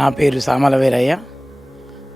నా పేరు సామల వీరయ్య.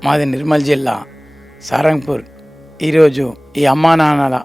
మాది నిర్మల్ జిల్లా సారంగ్పూర్. ఈరోజు ఈ అమ్మా నాన్నల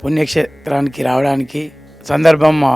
పుణ్యక్షేత్రానికి రావడానికి సందర్భం మా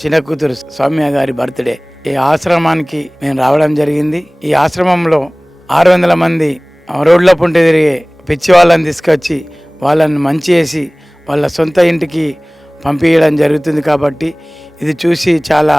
చిన్న కూతురు సౌమ్య గారి బర్త్డే. ఈ ఆశ్రమానికి మేము రావడం జరిగింది. ఈ ఆశ్రమంలో ఆరు వందల మంది రోడ్ల పుంట తిరిగే పిచ్చి వాళ్ళని తీసుకొచ్చి వాళ్ళని మంచి చేసి వాళ్ళ సొంత ఇంటికి పంపించడం జరుగుతుంది కాబట్టి ఇది చూసి చాలా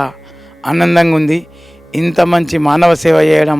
ఆనందంగా ఉంది. ఇంత మంచి మానవ సేవ చేయడం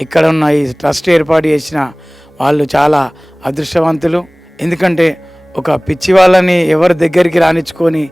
ఇక్కడ ఉన్న ఈ ట్రస్ట్ ఏర్పాటు చేసిన వాళ్ళు చాలా అదృష్టవంతులు. ఎందుకంటే ఒక పిచ్చి వాళ్ళని ఎవరి దగ్గరికి రానిచ్చుకొని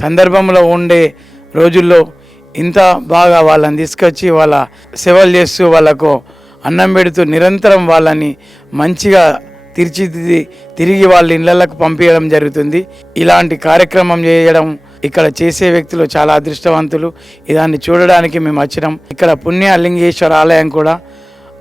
సందర్భంలో ఉండే రోజుల్లో ఇంత బాగా వాళ్ళని తీసుకొచ్చి వాళ్ళ సేవలు చేస్తూ వాళ్ళకు అన్నం పెడుతూ నిరంతరం వాళ్ళని మంచిగా తీర్చిదిద్ది తిరిగి వాళ్ళ ఇళ్ళకు పంపించడం జరుగుతుంది. ఇలాంటి కార్యక్రమం చేయడం ఇక్కడ చేసే వ్యక్తులు చాలా అదృష్టవంతులు. ఇదాన్ని చూడడానికి మేము వచ్చినాం. ఇక్కడ పుణ్య లింగేశ్వర ఆలయం కూడా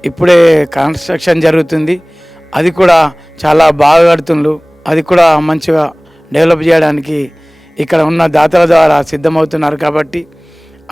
ఇప్పుడే కన్స్ట్రక్షన్ జరుగుతుంది. అది కూడా చాలా బాగా కడుతుండ్రు అది కూడా మంచిగా డెవలప్ చేయడానికి ఇక్కడ ఉన్న దాతల ద్వారా సిద్ధమవుతున్నారు కాబట్టి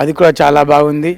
అది కూడా చాలా బాగుంది.